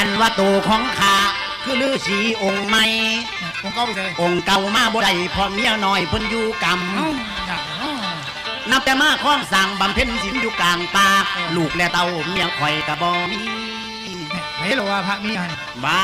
อันว่าโตของข้าคือฤาษีองค์ใหม่ผมก็ไปเลยองค์เก่ามาบ่ได้พอเมียน้อยเพิ่นอยู่กรรมเอ้าอยากเนาะนับแต่มาคล้องสั่งบำเพ็ญศีลอยู่กลางป่าลูกและเต้าเมียข่อยกะบ่มีเฮ้ยหรอว่าพระมีอันบ้า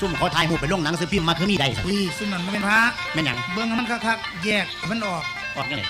ซุ่มเขาถ่ายรูปไปลงหนังสือพิมพ์มาคือมีได้สักอุ้ยซึ่งมันไม่เป็นพระแม่นหยังเบื้องมันคักๆแยกมันออกออกยังไง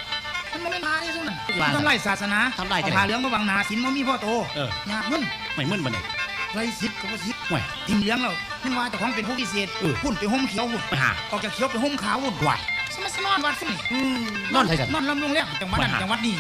มันไม่เป็นพระที่ซึ่งมันว่าทำลายศาสนาทำลายจังเอไหนผ้าเหลืองมาบังหนาศีลมันมีพ่อโตเออยากมึนไม่มึนบ่ได้ ไรสิบก็บ่สิบห่วยทิมเหลืองแล้วมันว่าแต่ของเป็นผู้พิเศษเออพุ่นไปห่มเขียวพุ่นไปหาออกจากเขียวไปห่มขาวพุ่นห่วยสมัยสนอนวัดสินอนไทยสันนอนลำลงแล้วจังหวัดนั้นว่าหาจังหวัดนี้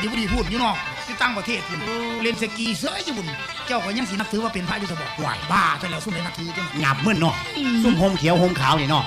ดีบุดีพูดอยู่นอกที่ตั้งประเทศพุ่นเล่นสกีเสืออยู่บุญเจ้าก็ยังสินับถือว่าเป็นพระอยู่สบอกหวายบ้าจนแล้วสุ่มเลยนับถือจังหยาบมึนเนาะซุ่มโฮมเขียวโฮมขาวนี่เนาะ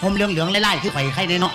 โฮมเหลืองเหลืองๆไล่ๆคือไฟไข่ในเนาะ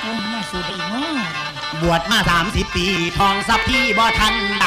โอ้น่าสูดไปอีกเนาะบวชมาสามสิบปีทองสับพี่บ่ทันใด